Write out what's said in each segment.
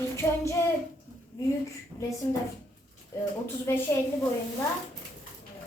İlk önce büyük resimde e, 35'e 50 boyunda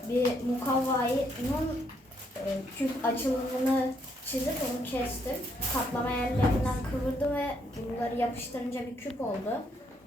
bir mukavvanın e, küp açılımını çizip onu kestim. Kaplama yerlerinden kıvırdım ve bunları yapıştırınca bir küp oldu.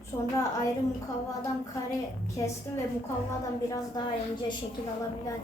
Sonra ayrı mukavvadan kare kestim ve mukavvadan biraz daha ince şekil alabilen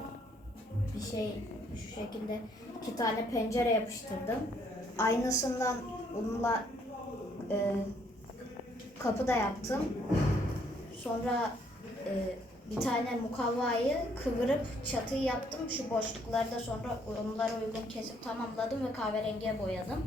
bir şey şu şekilde iki tane pencere yapıştırdım. Aynısından bununla e, kapı da yaptım. Sonra e, bir tane mukavvayı kıvırıp çatıyı yaptım. Şu boşlukları da sonra onlara uygun kesip tamamladım ve kahverengiye boyadım.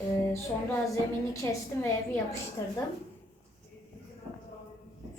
E, sonra zemini kestim ve evi yapıştırdım.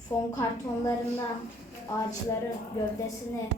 Fon kartonlarından ağaçların gövdesini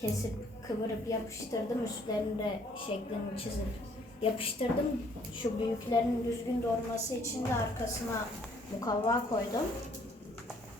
kesip kıvırıp yapıştırdım. Üstlerinde şeklini çizip yapıştırdım. Şu büyüklerin düzgün doğurması için de arkasına mukavva koydum.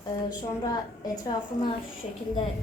Ee, sonra etrafına şu şekilde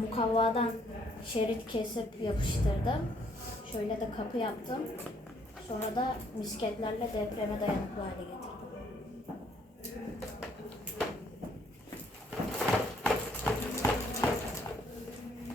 mukavvadan şerit kesip yapıştırdım. Şöyle de kapı yaptım. Sonra da misketlerle depreme dayanıklı hale getirdim.